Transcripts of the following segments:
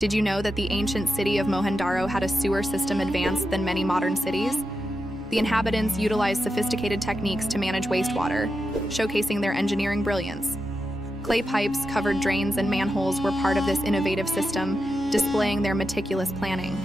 Did you know that the ancient city of Mohenjo-Daro had a sewer system advanced than many modern cities? The inhabitants utilized sophisticated techniques to manage wastewater, showcasing their engineering brilliance. Clay pipes, covered drains, and manholes were part of this innovative system, displaying their meticulous planning.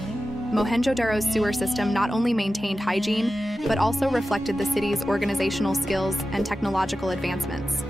Mohenjo-Daro's sewer system not only maintained hygiene, but also reflected the city's organizational skills and technological advancements.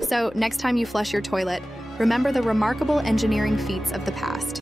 So, next time you flush your toilet, remember the remarkable engineering feats of the past.